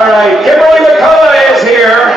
All right, Kimberly McCullough is here.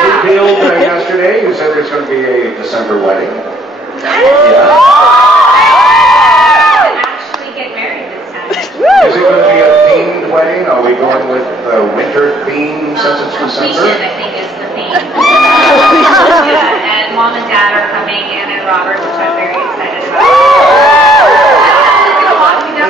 You peeled uh, yesterday. You said there's going to be a December wedding. Yeah. actually get married this time. Is it going to be a themed wedding? Are we going with uh, winter theme since it's Completion, December? I think, is the theme. Yeah, and mom and dad are coming, Ann and Robert, which I'm very excited about.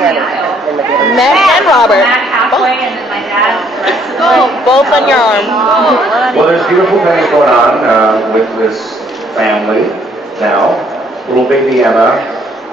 We're walking down the aisle. Mac and Robert. Mac halfway, and then my dad the rest of the Oh, both on your arm. Well, there's beautiful things going on uh, with this family now. Little baby Emma.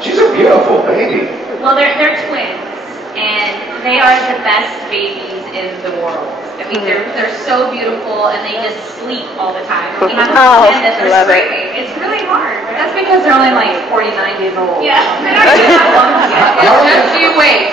She's a beautiful baby. Well, they're, they're twins, and they are the best babies in the world. I mean, they're, they're so beautiful, and they just sleep all the time. You have to Oh, pretend that they're love it. It's really hard. That's because they're only like 49 days old. Yeah, they're not even that long yet. Just you wait.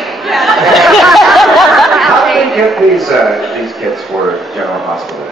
How do you get these uh, these kids for General Hospital?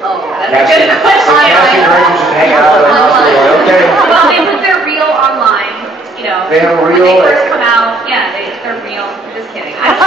Oh, that's a good question. casting directors just hang out at the hospital. Okay. Well, they put their reel online, you know. They have a When they first come out, yeah, they, they're real. I'm just kidding. I was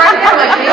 right there with you.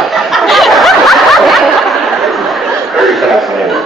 Very fascinating.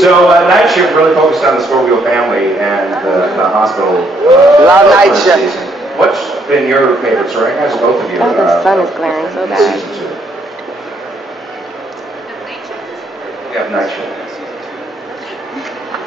So uh, night shift really focused on the Scorpio family and uh, the hospital. Uh, Love night shift. season. What's been your favorite story? I guess both of you. Oh, the uh, sun is glaring so bad. Season two. Yeah, night shift.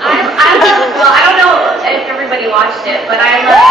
I, I love, well, I don't know if everybody watched it, but I love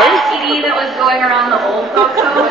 the CD that was going around the old folks home.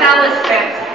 That was fantastic.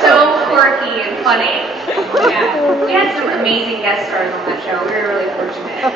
so quirky and funny. Yeah. We had some amazing guest stars on that show. We were really fortunate.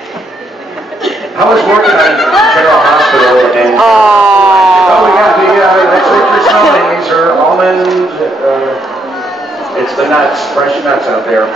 How was working on General Hospital and? Aww. Oh, we got the uh, that's what you're smelling. These are almond. Uh, it's the nuts, fresh nuts out there.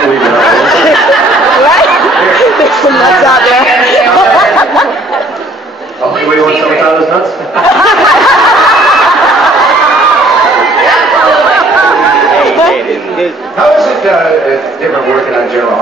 Believe it or not. Right? There's some nuts out there. Oh, we want some of those nuts? How is it uh, different working on General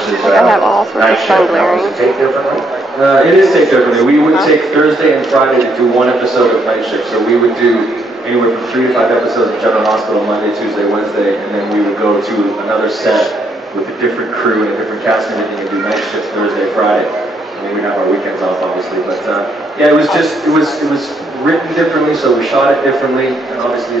Hospital versus uh, I have all sorts of night shift? sun Now, Is it take differently? Uh, it is taped differently. We would take Thursday and Friday to do one episode of Night Shift. So we would do anywhere from three to five episodes of General Hospital Monday, Tuesday, Wednesday, and then we would go to another set with a different crew and a different cast and everything and do Night Shift Thursday, Friday. And then we'd have our weekends off, obviously. But uh, yeah, it was just it was it was written differently, so we shot it differently, and obviously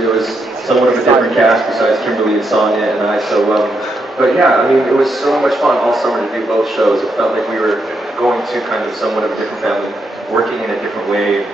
there was somewhat of a different cast besides Kimberly and Sonya and I. So. Um, but yeah, I mean, it was so much fun all summer to do both shows. It felt like we were going to kind of somewhat of a different family, working in a different way,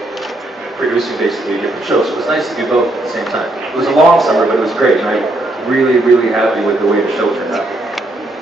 producing basically a different show. So it was nice to do both at the same time. It was a long summer, but it was great, and I'm really, really happy with the way the show turned out.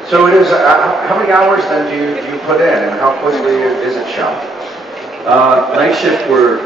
So it is. Uh, how- how many hours then do you, do you put in, and how quickly is it shot? Uh, night shift were,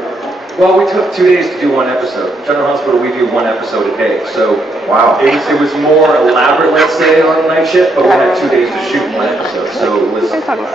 well, we took two days to do one episode. General Hospital, we do one episode a day. So Wow. it was, it was more elaborate, let's say, on night shift, but we had two days to shoot one episode. So it was,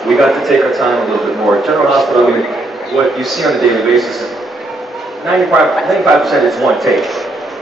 we got to take our time a little bit more. General Hospital, I mean, what you see on a daily basis, 95, 95% is one take.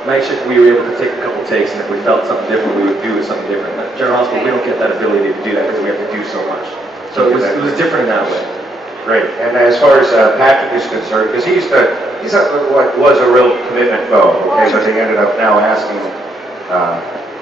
Night shift, we were able to take a couple takes, and if we felt something different, we would do something different. But General Hospital, we don't get that ability to do that because we have to do so much. So it was, it was different in that way. Great. And as far as uh, Patrick is concerned, because he's the he's a, what was a real commitment foe. Okay, but they ended up now asking uh,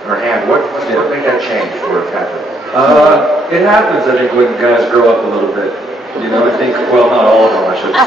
her hand. What what what made that change for Patrick? Uh, it happens, I think, when guys grow up a little bit. You know, I think, well, not all of them, I should say.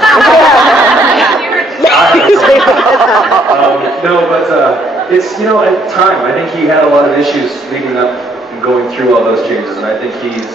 um, no, but uh, it's, you know, at time, I think he had a lot of issues leading up and going through all those changes, and I think he's,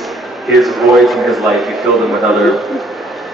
his voids in his life, he filled them with other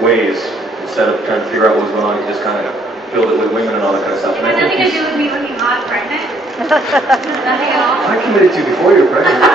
ways. Instead of trying to figure out what was going on, he just kind of filled it with women and all that kind of stuff. And I Has think nothing to he's- do with me looking hot pregnant? Nothing at all? I committed to before you were pregnant.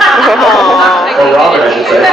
or Robin, I should say.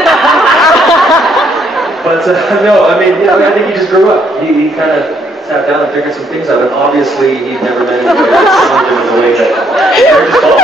but uh, no, I mean, yeah, I think he just grew up. He, he kind of sat down and figured some things out, and obviously he'd never met anybody that challenged him in the way that they're just all.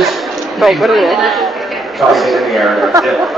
Just- Wait, what are we doing? Toss it in the air. yeah.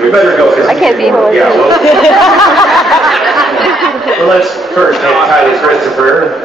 We better go. 'cause- I can't be who Yeah. Well, well, let's first have Tyler Christopher.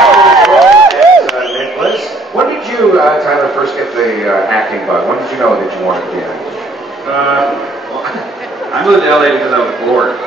As, uh, Nikolas, what did you you, uh, Tyler, first get the uh, acting bug? When did you know that you wanted to be an actor? Uh, well, I moved to LA because I was bored.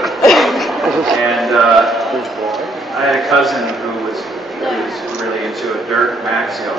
And uh, I had a cousin who was, was really into a Dirk Maxio.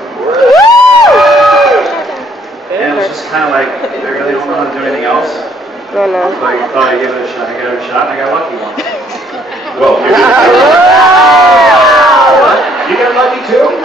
And it was just kind of like, I really don't know how to do anything else. No, no. So I thought I'd give it a shot. I gave it a shot and I got lucky once. Well, you You got lucky too?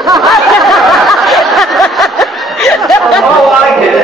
Oh, I get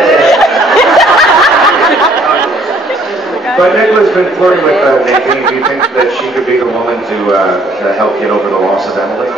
it. But Nicola's been flirting with uh, Nadine. Do you think that she could be the woman to, uh, to help get over the loss of Emily?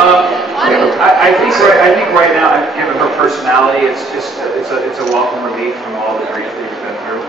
Um, I, I think right, I think right now, given her personality, it's just it's a it's a welcome relief from all the grief that he's been through.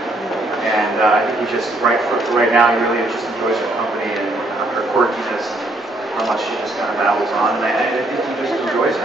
And uh, I think he just right for, for right now, he really just enjoys her company and uh, her quirkiness and how much she just kind of babbles on. And I, I think he just enjoys it.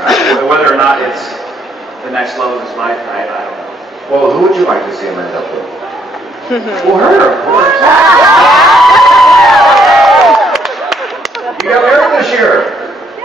Whether or not it's the next level of his life, I, I don't know. Well, who would you like to see him end up with? Well, her, of course. You got married this year.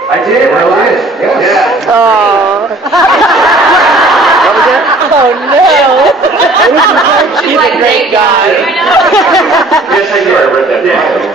I did. I did. Yes. Yeah. Oh. oh no. He's a great guy. Yes, I did. I read that Yeah. bio.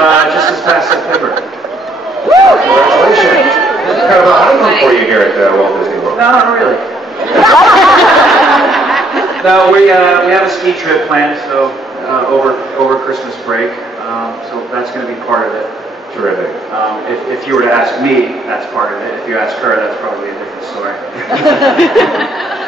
Uh, just this past September. Congratulations. This is kind of a honeymoon for you here at uh, Walt Disney World. No, not really. no, we uh, we have a ski trip planned, so uh, over over Christmas break. Um, so that's going to be part of it. Terrific. Um, if, if you were to ask me, that's part of it. If you ask her, that's probably a different story.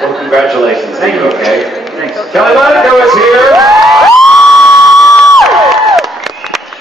Well, congratulations. Thank you. Okay. Thanks. Kelly Monaco is here.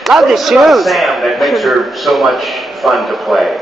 Love the shoes. Sam, that makes her so much fun to play.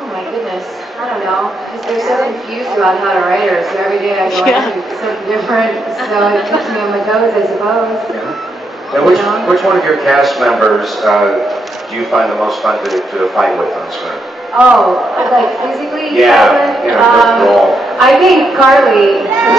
Oh my goodness, I don't know, because they're so confused about how to write her, so every day I go Yeah. out something different, so it keeps me on my toes, I suppose. Now, which, which one of your cast members uh, do you find the most fun to, to fight with on screen? Oh, like physically? Yeah, yeah, Um. I think Carly. Yeah.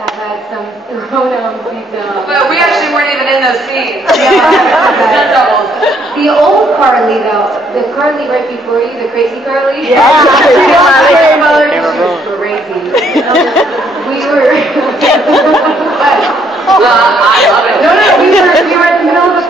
have had some thrown on beat down. But we actually weren't even in those scenes. Yeah. doubles. The old Carly though, the Carly right before you, the crazy Carly. Yeah. She was very well, she was crazy. We were. Uh, I love it. No, no, we were, we were in the middle of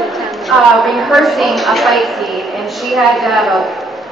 uh, rehearsing a fight scene, and she had to have a,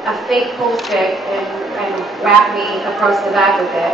a fake pool stick and, and whack me across the back with it.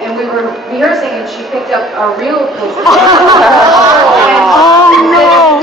And we were rehearsing, and she picked up a real pool stick. Oh no.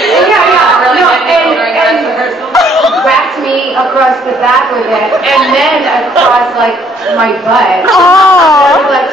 Yeah, yeah, no, and, and whacked me across the back with it, and then across like my butt. I Oh. was like,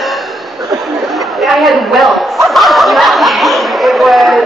I had welts. It was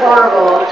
horrible.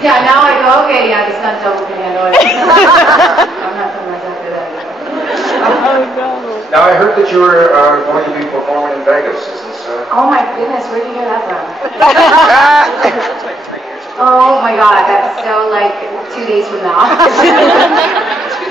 Yeah, now I go, okay, yeah, the stunt double can handle it. I'm not so much after that. Oh no. Now, I heard that you were uh, going to be performing in Vegas. Is this, uh, Oh my goodness, where'd you hear that from? Oh my god, that's so like two days from now.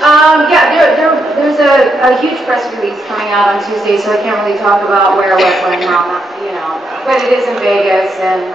um, yeah, there, there, there's a, a huge press release coming out on Tuesday, so I can't really talk about where, what, when, how, you know. But it is in Vegas, and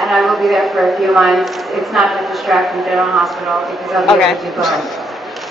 and I will be there for a few months. It's not going to distract from General Hospital because I'll be Okay. able to do both.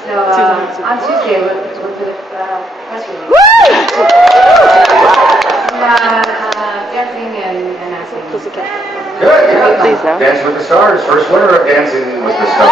So uh, on Tuesday, look, look for the uh, press release. Uh, uh, dancing and, and acting. Good, yeah. Please, no? Dance with the Stars. First winner of Dancing with the Stars.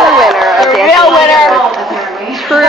the winner of winner. True.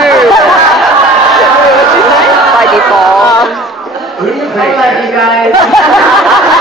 By default. Who do you think? I love you guys.